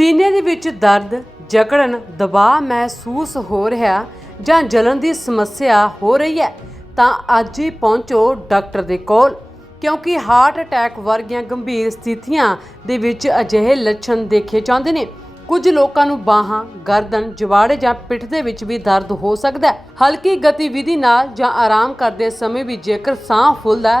ਸੀਨੇ ਦੇ ਵਿੱਚ ਦਰਦ, ਜਕੜਨ, ਦਬਾਅ ਮਹਿਸੂਸ ਹੋ ਰਿਹਾ ਜਾਂ ਜਲਨ ਦੀ ਸਮੱਸਿਆ ਹੋ ਰਹੀ ਹੈ, ਤਾਂ ਅੱਜ ਹੀ ਪਹੁੰਚੋ ਡਾਕਟਰ ਦੇ ਕੋਲ, ਕਿਉਂਕਿ ਹਾਰਟ ਅਟੈਕ ਵਰਗੀਆਂ ਗੰਭੀਰ ਸਥਿਤੀਆਂ ਦੇ ਵਿੱਚ ਅਜਿਹੇ ਲੱਛਣ ਦੇਖੇ ਜਾਂਦੇ ਨੇ। ਕੁਝ ਲੋਕਾਂ ਨੂੰ ਬਾਹਾਂ, ਗਰਦਨ, ਜਵਾੜੇ ਜਾਂ ਪਿੱਠ ਦੇ ਵਿੱਚ ਵੀ ਦਰਦ ਹੋ ਸਕਦਾ ਹੈ। ਹਲਕੀ ਗਤੀਵਿਧੀ ਨਾਲ ਜਾਂ ਆਰਾਮ ਕਰਦੇ ਸਮੇਂ ਵੀ ਜੇਕਰ ਸਾਹ ਫੁੱਲਦਾ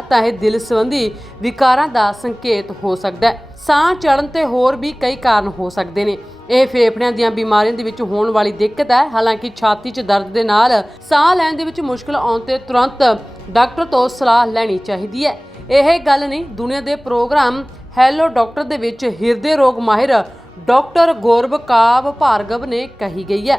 ਤਾਂ ਇਹ ਦਿਲ ਸੰਬੰਧੀ ਵਿਕਾਰਾਂ ਦਾ ਸੰਕੇਤ ਹੋ ਸਕਦਾ ਹੈ। ਸਾਹ ਚੜਨ ਤੇ ਹੋਰ ਵੀ ਕਈ ਕਾਰਨ ਹੋ ਸਕਦੇ ਨੇ। ਇਹ ਫੇਫੜਿਆਂ ਦੀਆਂ ਬਿਮਾਰੀਆਂ ਦੇ ਵਿੱਚ ਹੋਣ ਵਾਲੀ ਦਿੱਕਤ ਹੈ। ਹਾਲਾਂਕਿ ਛਾਤੀ 'ਚ ਦਰਦ ਦੇ ਨਾਲ ਸਾਹ ਲੈਣ ਦੇ ਵਿੱਚ ਮੁਸ਼ਕਲ ਆਉਣ ਤੇ ਤੁਰੰਤ ਡਾਕਟਰ ਤੋਂ ਸਲਾਹ ਲੈਣੀ ਚਾਹੀਦੀ ਹੈ। ਇਹ ਗੱਲ ਨਹੀਂ ਦੁਨੀਆ ਦੇ ਪ੍ਰੋਗਰਾਮ ਹੈਲੋ ਡਾਕਟਰ ਦੇ ਵਿੱਚ ਹਿਰਦੇ ਰੋਗ ਮਾਹਿਰ ਡਾਕਟਰ ਗੌਰਵਕਾਵ ਭਾਰਗਵ ਨੇ ਕਹੀ ਗਈ ਹੈ।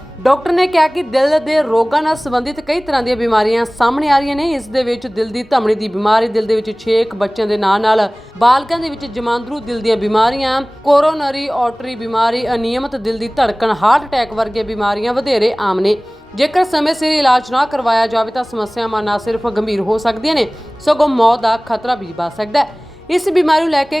ਡਾਕਟਰ ਨੇ ਕਿਹਾ ਕਿ ਦਿਲ ਦੇ ਰੋਗਾਂ ਨਾਲ ਸੰਬੰਧਿਤ ਕਈ ਤਰ੍ਹਾਂ ਦੀਆਂ ਬਿਮਾਰੀਆਂ ਸਾਹਮਣੇ ਆ ਰਹੀਆਂ ਨੇ। ਇਸ ਦੇ ਵਿੱਚ ਦਿਲ ਦੀ ਧਮਣੀ ਦੀ ਬਿਮਾਰੀ, ਦਿਲ ਦੇ ਵਿੱਚ ਛੇਕ ਬੱਚਿਆਂ ਦੇ ਨਾਲ ਨਾਲ, ਬਾਲਗਾਂ ਦੇ ਵਿੱਚ ਜਮਾਂਦਰੂ ਦਿਲ ਦੀਆਂ ਬਿਮਾਰੀਆਂ, ਕੋਰੋਨਰੀ ਆਰਟਰੀ ਬਿਮਾਰੀ, ਅਨਿਯਮਤ ਦਿਲ ਦੀ ਧੜਕਣ, ਹਾਰਟ ਅਟੈਕ ਵਰਗੀਆਂ ਬਿਮਾਰੀਆਂ ਵਧੇਰੇ ਆਮ ਨੇ। ਜੇਕਰ ਸਮੇਂ ਸਿਰ ਇਲਾਜ ਨਾ ਕਰਵਾਇਆ ਜਾਵੇ ਤਾਂ ਸਮੱਸਿਆਵਾਂ ਨਾ ਸਿਰਫ ਗੰਭੀਰ ਹੋ ਸਕਦੀਆਂ ਨੇ, ਸਗੋਂ ਮੌਤ ਦਾ ਖਤਰਾ ਵੀ ਵੱਧ ਸਕਦਾ ਹੈ। ਇਸ ਬਿਮਾਰੀ ਨੂੰ ਲੈ ਕੇ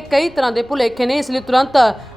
ਕਈ ਤਰ੍ਹਾਂ ਦੇ ਭੁਲੇਖੇ ਨੇ। ਇਸ ਲਈ ਤੁਰੰਤ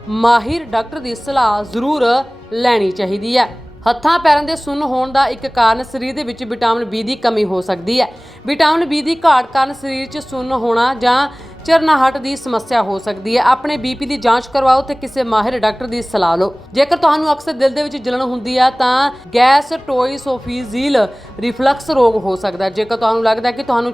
ਮਾਹਿਰ ਡਾਕਟਰ ਦੀ ਸਲਾਹ ਜ਼ਰੂਰ ਲੈਣੀ ਚਾਹੀਦੀ ਹੈ। ਹੱਥਾਂ ਪੈਰਾਂ ਦੇ ਸੁੰਨ ਹੋਣ ਦਾ ਇੱਕ ਕਾਰਨ ਸਰੀਰ ਦੇ ਵਿੱਚ ਵਿਟਾਮਿਨ ਬੀ ਦੀ ਕਮੀ ਹੋ ਸਕਦੀ ਹੈ। ਵਿਟਾਮਿਨ ਬੀ ਦੀ ਘਾਟ ਕਾਰਨ ਸਰੀਰ 'ਚ ਸੁੰਨ ਹੋਣਾ ਜਾਂ ਚਰਨਾਹਟ ਦੀ ਸਮੱਸਿਆ ਹੋ ਸਕਦੀ ਹੈ। ਆਪਣੇ ਬੀਪੀ ਦੀ ਜਾਂਚ ਕਰਵਾਓ ਤੇ ਕਿਸੇ ਮਾਹਿਰ ਡਾਕਟਰ ਦੀ ਸਲਾਹ ਲਓ। ਜੇਕਰ ਤੁਹਾਨੂੰ ਅਕਸਰ ਦਿਲ ਦੇ ਵਿੱਚ ਜਲਨ ਹੁੰਦੀ ਹੈ ਤਾਂ ਗੈਸ ਟੋਇਸੋਫੀਜ਼ੀਲ ਰਿਫਲਕਸ ਰੋਗ ਹੋ ਸਕਦਾ ਹੈ। ਜੇਕਰ ਤੁਹਾਨੂੰ ਲੱਗਦਾ ਕਿ ਤੁਹਾਨੂੰ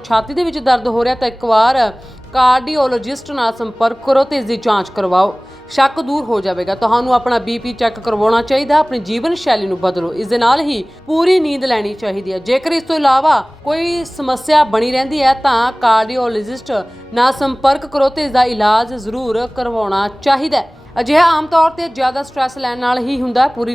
ਛਾਤੀ ਦੇ ਵਿੱਚ ਦਰਦ ਹੋ ਰਿਹਾ ਤਾਂ ਇੱਕ ਵਾਰ ਕਾਰਡੀਓਲੋਜਿਸਟ ਨਾਲ ਸੰਪਰਕ ਕਰੋ ਤੇ ਇਸ ਦੀ ਜਾਂਚ ਕਰਵਾਓ। ਸ਼ੱਕ ਦੂਰ ਹੋ ਜਾਵੇਗਾ। ਤੁਹਾਨੂੰ ਆਪਣਾ ਬੀਪੀ ਚੈੱਕ ਕਰਵਾਉਣਾ ਚਾਹੀਦਾ, ਆਪਣੀ ਜੀਵਨ ਸ਼ੈਲੀ ਨੂੰ ਬਦਲੋ। ਇਸ ਦੇ ਨਾਲ ਹੀ ਪੂਰੀ ਨੀਂਦ ਲੈਣੀ ਚਾਹੀਦੀ ਹੈ। ਜੇਕਰ ਇਸ ਤੋਂ ਇਲਾਵਾ ਕੋਈ ਸਮੱਸਿਆ ਬਣੀ ਰਹਿੰਦੀ ਹੈ, ਤਾਂ ਕਾਰਡੀਓਲੋਜਿਸਟ ਨਾਲ ਸੰਪਰਕ ਕਰੋ ਤੇ ਇਸ ਦਾ ਇਲਾਜ ਜ਼ਰੂਰ ਕਰਵਾਉਣਾ ਚਾਹੀਦਾ ਹੈ। ਅਜਿਹਾ ਆਮ ਤੌਰ ਤੇ ਜ਼ਿਆਦਾ ਸਟ੍ਰੈਸ ਲੈਣ ਨਾਲ ਹੀ ਹੁੰਦਾ ਪੂਰੀ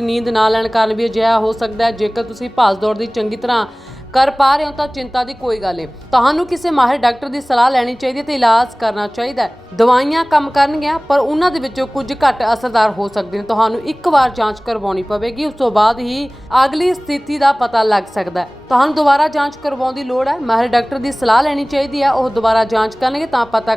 ਨੀਂਦ ਨਾ ਲੈਣ ਕਾਰਨ ਵੀ ਅਜਿਹਾ ਹੋ ਸਕਦਾ ਹੈ। ਜੇਕਰ ਤੁਸੀਂ ਭੱਜ ਦੌੜ ਦੀ ਚੰਗੀ ਤਰ੍ਹਾਂ ਕਰ ਪਾ ਰਹੇ ਹੋ ਤਾਂ ਚਿੰਤਾ ਦੀ ਕੋਈ ਗੱਲ ਨਹੀਂ। ਤੁਹਾਨੂੰ ਕਿਸੇ ਮਾਹਿਰ ਡਾਕਟਰ ਦੀ ਸਲਾਹ ਲੈਣੀ ਚਾਹੀਦੀ ਹੈ ਤੇ ਇਲਾਜ ਕਰਨਾ ਚਾਹੀਦਾ ਹੈ। ਦਵਾਈਆਂ ਕੰਮ ਕਰਨਗੀਆਂ, ਪਰ ਉਹਨਾਂ ਦੇ ਵਿੱਚੋਂ ਕੁਝ ਘੱਟ ਅਸਰਦਾਰ ਹੋ ਸਕਦੇ ਨੇ। ਤੁਹਾਨੂੰ ਇੱਕ ਵਾਰ ਜਾਂਚ ਕਰਵਾਉਣੀ ਪਵੇਗੀ, ਉਸ ਤੋਂ ਬਾਅਦ ਹੀ ਅਗਲੀ ਸਥਿਤੀ ਦਾ ਪਤਾ ਲੱਗ ਸਕਦਾ ਹੈ। ਤੁਹਾਨੂੰ ਦੁਬਾਰਾ ਜਾਂਚ ਕਰਵਾਉਣ ਦੀ ਲੋੜ ਹੈ, ਮਾਹਿਰ ਡਾਕਟਰ ਦੀ ਸਲਾਹ ਲੈਣੀ ਚਾਹੀਦੀ ਹੈ, ਉਹ ਦੁਬਾਰਾ ਜਾਂਚ ਕਰਨਗੇ ਤਾਂ ਪਤਾ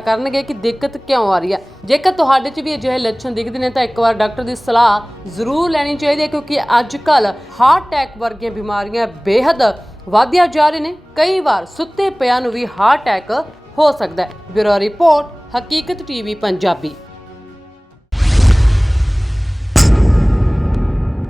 ਕਰਨਗੇ ਕਿ ਦਿੱਕਤ ਕਿਉਂ ਆ ਰਹੀ ਹੈ। ਜੇਕਰ ਤੁਹਾਡੇ 'ਚ ਵੀ ਅਜਿਹੇ ਲੱਛਣ ਦਿਖਦੇ ਨੇ ਤਾਂ ਇੱਕ ਵਾਰ ਡਾਕਟਰ ਦੀ ਸਲਾਹ ਜ਼ਰੂਰ ਲੈਣੀ ਚਾਹੀਦੀ ਹੈ, ਕਿਉਂਕਿ ਅੱਜ ਕੱਲ ਹਾਰਟ ਅਟੈਕ ਵਰਗੀਆਂ ਬਿਮਾਰੀਆਂ ਬੇਹੱਦ ਵਧਦੀਆਂ ਜਾ ਰਹੇ ਨੇ। ਕਈ ਵਾਰ ਸੁੱਤੇ ਪਿਆਂ ਨੂੰ ਵੀ ਹਾਰਟ ਅਟੈਕ ਹੋ ਸਕਦਾ ਹੈ। Bureau report, Haqeeqat TV, Punjabi.